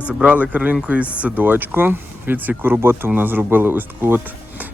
забрали Карлінку із садочку. Від яку роботу вона зробила ось таку от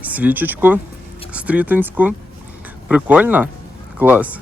свічечку стрітинську. Прикольно? Клас.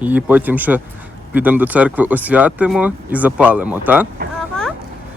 Її потім ще підемо до церкви, освятимо і запалимо, так? Ага.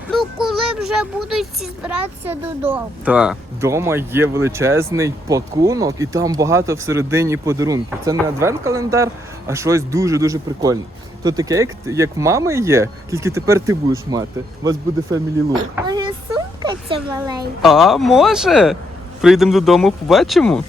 Ну, коли вже будуть всі збиратися додому. Так. Дома є величезний пакунок, і там багато всередині подарунків. Це не адвент-календар, а щось дуже-дуже прикольне. То таке, як, як мами є, тільки тепер ти будеш мати. У вас буде family look. Може, сумка ця маленька? А може? Прийдемо додому, побачимо.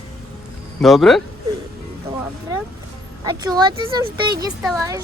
Добре? Добре. А чого ти завжди діставаєш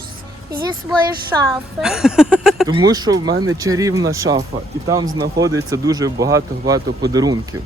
зі своєї шафи? Тому що в мене чарівна шафа, і там знаходиться дуже багато-багато подарунків.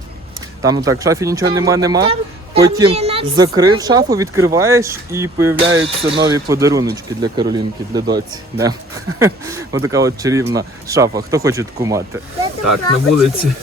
Там так, в шафі нічого нема, нема. Потім закрив шафу, відкриваєш і появляються нові подаруночки для Каролінки, для доці. Да. Отака от чарівна шафа. Хто хоче таку мати? Так, на вулиці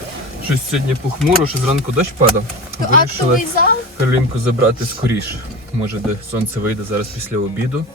щось сьогодні похмуро, що зранку дощ падав. Вирішили? Каролінку забрати скоріше. Може, де сонце вийде зараз після обіду.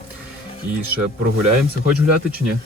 І ще прогуляємося. Хочеш гуляти чи ні?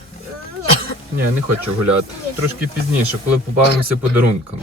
Ні, не хочу гуляти. Трошки пізніше, коли побавимося подарунками.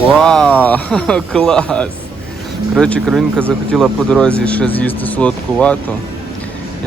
Вау, клас! Коротше, Каролінка захотіла по дорозі ще з'їсти солодку вату.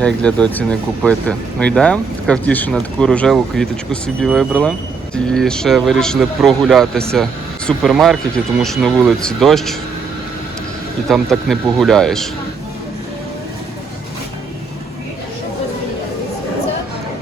Як для доці не купити. Ну йдемо, така втішена таку рожеву квіточку собі вибрала. І ще вирішили прогулятися в супермаркеті, тому що на вулиці дощ і там так не погуляєш.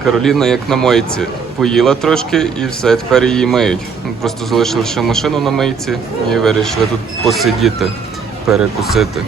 Кароліна, як на мойці, поїла трошки і все, тепер її миють. Ну, Просто залишили ще машину на мийці і вирішили тут посидіти, перекусити.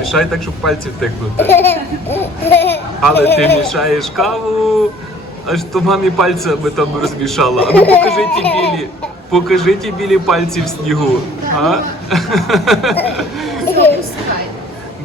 Мішай так, щоб пальці втекнути. Але ти мішаєш каву, аж то мамі пальці аби там розмішала. А ну покажи ті білі. Покажи ті білі пальці в снігу. А?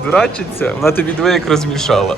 Дурачиться, вона тобі двоє як розмішала.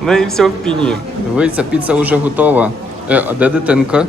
Ну і все в піні. Дивися, піца вже готова. Е, а де дитинка?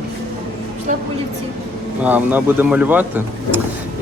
Пішла по лівці. А, вона буде малювати?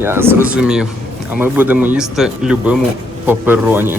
Я зрозумів. А ми будемо їсти любиму папероні.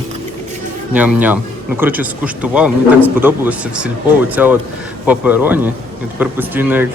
Ням-ням. Ну, коротше, скуштував, мені так сподобалося в сільпо оця от папероні. І тепер постійно, як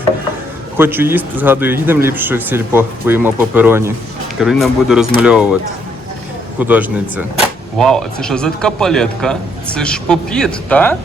хочу їсти, згадую, їдемо ліпше в сільпо, поїмо папероні. Кароліна буде розмальовувати. Художниця. Вау, а це що за така палетка? Це ж попіт, та?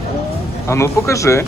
А ну покажи.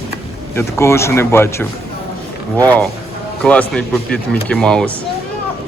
Я такого ще не бачив. Вау, класний попіт Мікі Маус.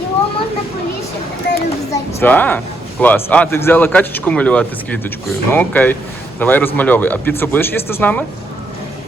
Його можна повісити на рюкзачок. Так, клас. А, ти взяла качечку малювати з квіточкою. Ну окей. Давай розмальовуй. А піцу будеш їсти з нами?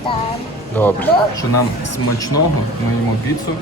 Так. Добре. Що нам смачного, ми їмо піцу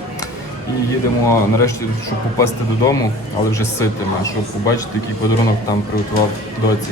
і їдемо нарешті, щоб попасти додому, але вже ситими, щоб побачити, який подарунок там приготував доці.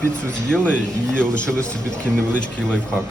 Піцу з'їли і лишили собі такий невеличкий лайфхак.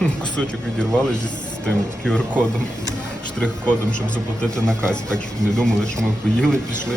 Кусочок відірвали зі тим QR-кодом, штрих-кодом, щоб заплатити на касі. Так щоб не думали, що ми поїли, пішли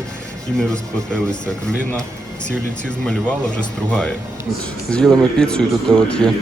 і не розплатилися. Кароліна всі олівці змалювала, вже стругає. З'їли ми піцу і тут от є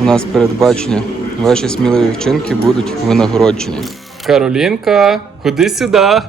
у нас передбачення. Ваші сміливі вчинки будуть винагороджені. Каролінка, ходи сюди. Вау!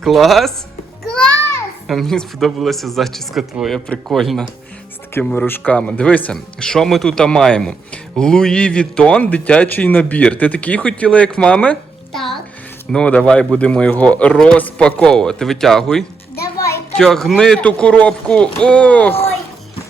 Клас! Клас! А мені сподобалася зачіска твоя, прикольна. З такими рожками. Дивися, що ми тут маємо? Луї Вітон, дитячий набір. Ти такий хотіла, як мами? Так. Ну, давай будемо його розпаковувати. Витягуй. Давай. Тягни ту коробку. Ох! Ой,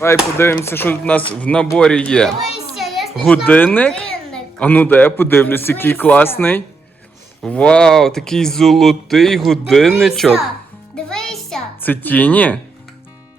Давай подивимося, що тут у нас в наборі є. дивися, я знайшла Годинник? А ну де подивлюсь, який класний. Вау, такий золотий годинничок. Дивися, Дивися. Це тіні?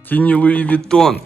Тіні Луї Вітон.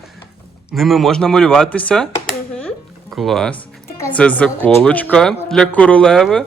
Ними можна малюватися? Угу. Клас. Така Це заколочка для королеви.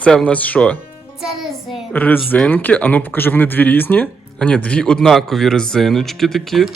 Це в нас що? Це резин. Резинки. А ну покажи, вони дві різні. А ні, дві однакові резиночки такі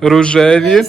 рожеві.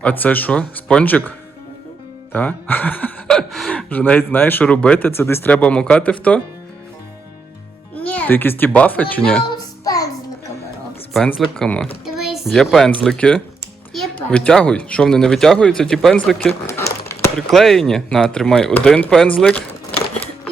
А це що? Спонжик? Так? Вже навіть знаєш, що робити. Це десь треба мокати в то? Ні. Ти якісь ті бафи чи ні? З пензликами робиться. З пензликами. Дивись. Є пензлики. Витягуй. Що вони не витягуються, ті пензлики? Приклеєні. На, тримай один пензлик.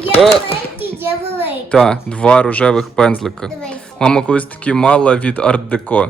Є великий, є великий. Та, два рожевих пензлика. Дивись. Мама колись такі мала від Art Deco.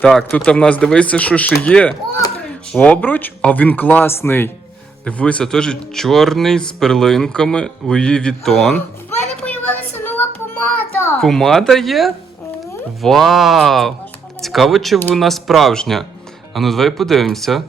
Так, тут в нас дивися, що ще є. Обруч. Обруч? А він класний. Дивися, теж чорний з перлинками. Луї Вітон. В мене появилася нова помада. Помада є? Вау! Цікаво, чи вона справжня. А ну давай подивимося.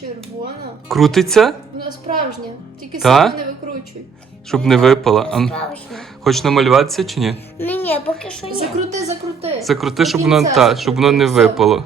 Червона. Крутиться, Вона справжня. Тільки Та? сильно не викручуй. щоб не випала. А, ну, Справжня. хочеш намалюватися чи ні? Ні, ні, поки що ні. Закрути, закрути. Закрути, щоб воно кінця та, закрути. щоб воно не Все. випало.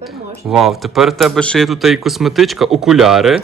Тепер можна. Вау, тепер в тебе ще є тут і косметичка, окуляри.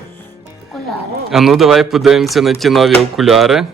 Окуляри. А ну давай подивимося на ті нові окуляри.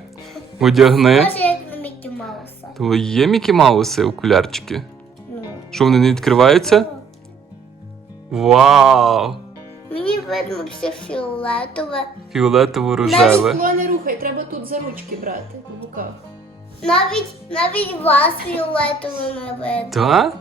Одягни. Може, як на Мікі Мауса. То є Мікі Мауси окулярчики. Ну. Що вони не відкриваються? Вау! Мені видно все фіолетове. Фіолетово-рожеве. Скло не рухай, треба тут за ручки брати в руках. Навіть навіть вас фіолетове не видно. Та?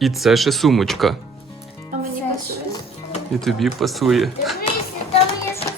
І це ще сумочка. А мені пасує. І тобі пасує. Дивися, там є щось.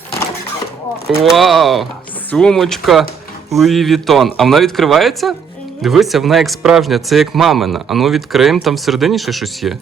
О. Вау! Сумочка Луї Вітон. А вона відкривається? Дивися, вона як справжня, це як мамина. А ну відкриємо, там всередині ще щось є.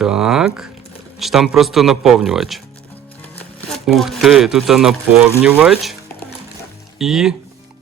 Так. Чи там просто наповнювач? Ух ти, тут наповнювач. І,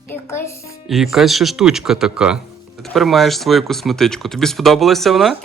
Якось і якась ще штучка така. А тепер маєш свою косметичку. Тобі сподобалася вона?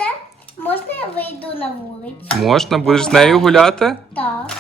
Можна я вийду на вулицю? Можна, будеш з нею гуляти? Так.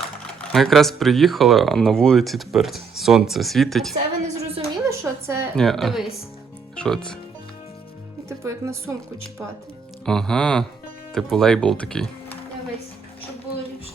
Ми якраз приїхали, а на вулиці тепер сонце світить. Це ви не зрозуміли, що це Ні, дивись. Що це? Типу як на сумку чіпати. Ага, типу лейбл такий. Дивись, щоб було ліпше.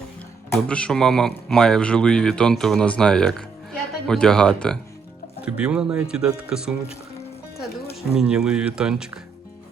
Добре, що мама має вже Луї Вітон, то вона знає, як Я так одягати. Тобі вона навіть іде така сумочка. Та дуже. Міні Луї Вітончик.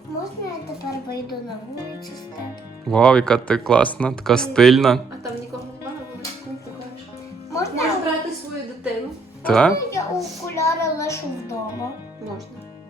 Можна я тепер вийду на вулицю з тебе? Вау, яка ти класна, така стильна. А там нікого немає, вулиці не покажеш. Можна, Можеш брати свою дитину. Так? можна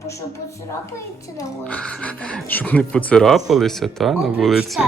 Бо що поцарапається на вулиці. Щоб не поцарапалися, та, на Обруч вулиці. теж.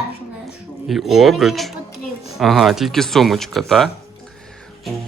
І мені обруч. не. Ага, тільки сумочка, та?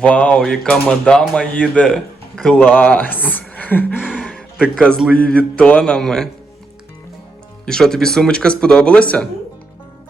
Вау, яка мадама їде! Клас! Така з Луї Вітонами. І що, тобі сумочка сподобалася?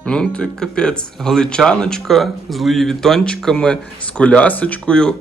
Ну, ти капець. Галичаночка з Луї Вітончиками, з колясочкою.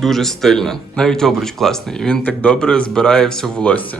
Дуже стильно. Навіть обруч класний. Він так добре збирає все волосся.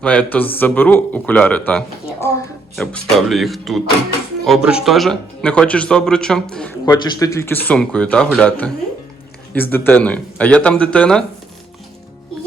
Давай я то заберу окуляри, та. Я поставлю їх тут. Обруч теж? Не хочеш з обручем? Хочеш ти тільки з сумкою, та гуляти? І з дитиною. А є там дитина? Є,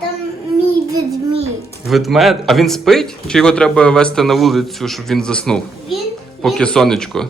там мій відмідь. Ведмед. А він спить? Чи його треба вести на вулицю, щоб він заснув? Він, Поки сонечко.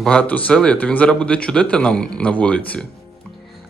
Багато сили, то він зараз буде чудити нам на вулиці.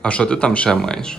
А що ти там ще маєш?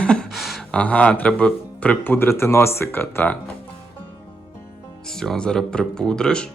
ага, треба припудрити носика, та. Все, зараз припудриш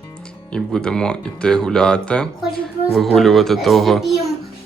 і будемо йти гуляти. Хочу просто Вигулювати того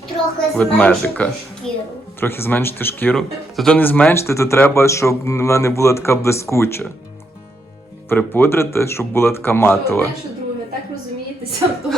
трохи ведмедика. зменшити шкіру. Трохи зменшити шкіру. То то не зменшити, то треба, щоб вона не була така блискуча. Припудрити, щоб була така матова. Друге, так в тому.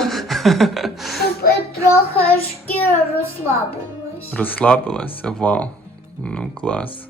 Щоб трохи шкіра розслабилась. Розслабилася? Вау. Ну, клас.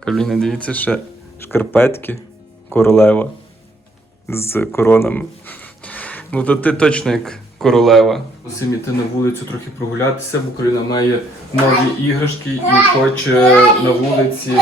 Кароліна, дивіться ще шкарпетки королева з коронами. Ну, то ти точно як королева. Мусимо йти на вулицю трохи прогулятися, бо Кароліна має нові іграшки і хоче на вулиці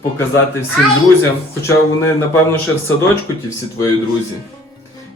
показати всім друзям. Хоча вони, напевно, ще в садочку, ті всі твої друзі.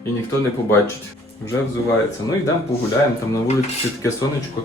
І ніхто не побачить. Вже взувається. Ну йдемо погуляємо, там на вулиці таке сонечко,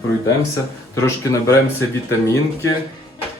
пройдемося, трошки наберемося вітамінки,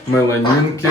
меланінки.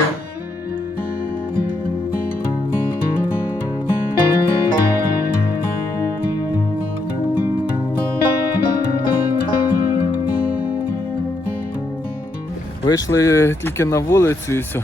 Вийшли тільки на вулицю і все.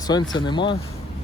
Сонця нема.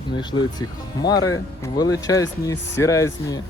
Знайшли ці хмари величезні, сірезні.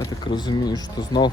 Я так розумію, що знов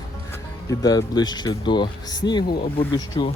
іде ближче до снігу або дощу.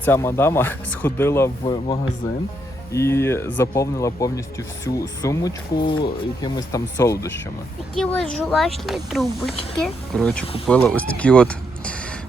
ця мадама сходила в магазин і заповнила повністю всю сумочку якимись там солодощами. Такі ось жувачні трубочки. Коротше, купила ось такі от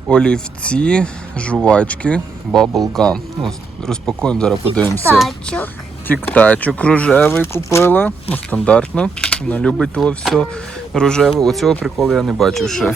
олівці, жувачки, bubble gum. Ну, розпакуємо зараз, подивимося. Тачок. Тік-тачок рожевий купила. Ну, стандартно. Вона любить того все рожеве. Оцього приколу я не бачив ще.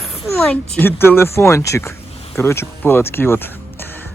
І телефончик. Коротше, купила такий от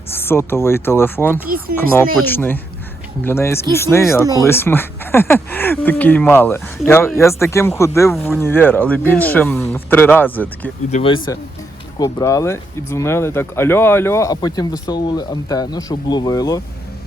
сотовий телефон, Такий кнопочний. Для неї смішний, а колись ми такий мали. Я, я з таким ходив в універ, але більше в три рази. Такі. І дивися, тако брали і дзвонили так альо, альо, а потім висовували антенну, щоб ловило.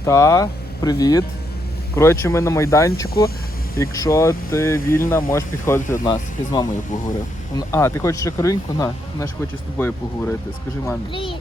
Та, привіт. Коротше, ми на майданчику. Якщо ти вільна, можеш підходити до нас. Я з мамою поговорив. А, ти хочеш ще Каролінку? На, вона ж хоче з тобою поговорити. Скажи мамі. Привіт.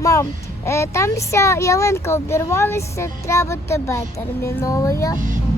Мам, е, там вся ялинка обірвалася, треба тебе терміново.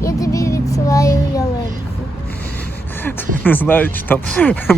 Я, тобі відсилаю ялинку. Не знаю, чи там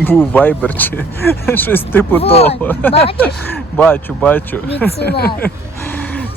був вайбер чи щось типу того. Бачиш, Бачу, бачу. відсилаю.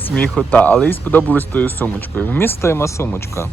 Сміху, та, але їй сподобалось тою сумочкою. Вмістима сумочка.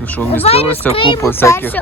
Так що вмістилося розкриємо всяких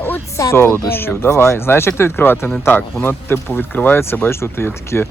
солодощів. подивимось. Давай. Знаєш, як ти відкривати? Не так. Воно типу відкривається, бачиш, тут є такі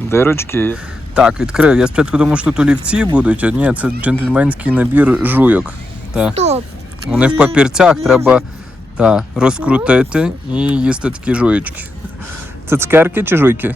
дирочки. Так, відкрив. Я спочатку думав, що тут олівці будуть, а ні, це джентльменський набір жуйок. Так. Стоп. Вони в папірцях треба та, розкрутити і їсти такі жуєчки. Це цукерки чи жуйки?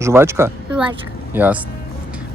Жувачка? Жвачка. Ясно.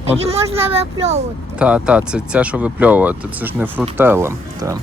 От, Її можна випльовувати. та, та, це ця, що випльовувати, це ж не фрутелла. Та.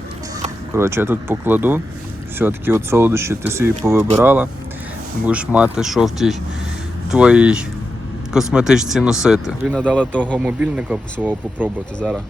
Коротше, я тут покладу. Все, такі от солодощі ти собі повибирала. Будеш мати, що в тій твоїй косметичці носити. Ви надала того мобільника свого попробувати зараз.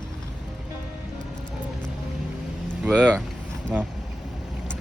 Ве, на.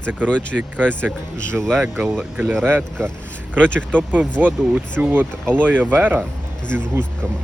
Це коротше якась як желе, гал- галеретка. Коротше, хто пив воду оцю от алоє вера зі згустками,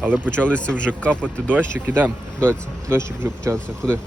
але почалися вже капати дощик. Ідемо, доць, дощик вже почався. Ходи.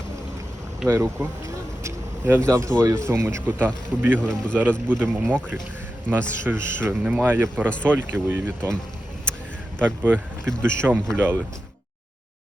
Дай руку. Я взяв твою сумочку та побігли, бо зараз будемо мокрі. У нас ще ж немає парасольки Луї Вітон. Так би під дощом гуляли.